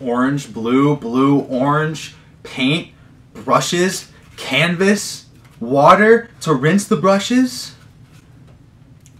orange, blue, blue, orange, paint, brushes, canvas, water to rinse the brushes.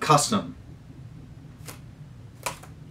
Custom.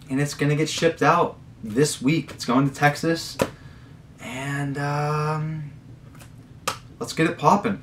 And it's gonna get shipped out this week. It's going to Texas. And um, let's get it popping.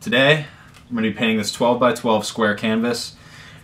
Today, I'm to be painting this 12 by 12 square canvas.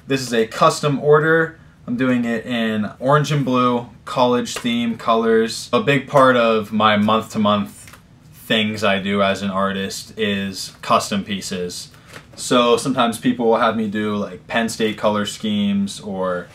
This is a custom order. I'm doing it in orange and blue, college theme colors. A big part of my month to month things I do as an artist is custom pieces. So sometimes people will have me do like Penn State color schemes or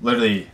literally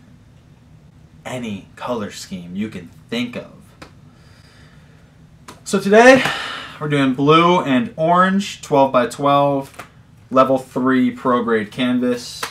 any color scheme you can think of. So today we're doing blue and orange, 12 by 12, level 3 pro grade canvas.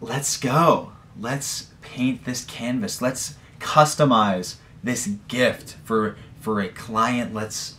Let's go. Let's paint this canvas. Let's customize this gift for for a client. Let's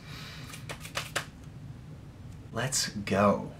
let's go.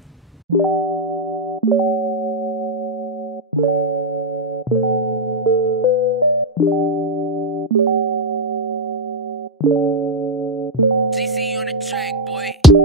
Track, boy.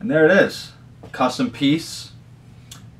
And there it is. Custom piece.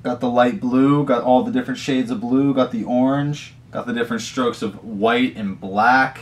Got the light blue, got all the different shades of blue, got the orange, got the different strokes of white and black,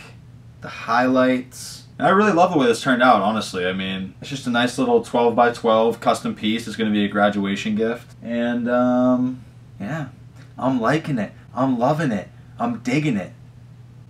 the highlights. And I really love the way this turned out, honestly. I mean, it's just a nice little 12 by 12 custom piece. It's going to be a graduation gift. And, um, yeah, I'm liking it. I'm loving it. I'm digging it.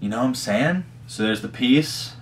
You know what I'm saying? So there's the piece.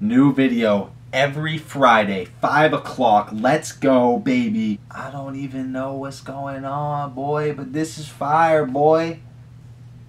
New video every Friday, 5 o'clock. Let's go, baby. I don't even know what's going on, boy, but this is fire, boy.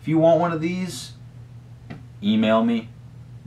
If you want one of these, email me.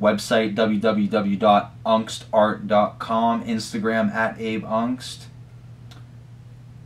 Website www.onkstart.com. Instagram at Abe Onkst.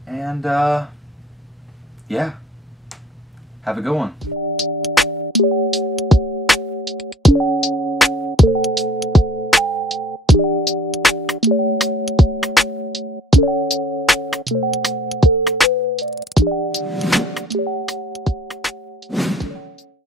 And, uh, yeah. Have a good one.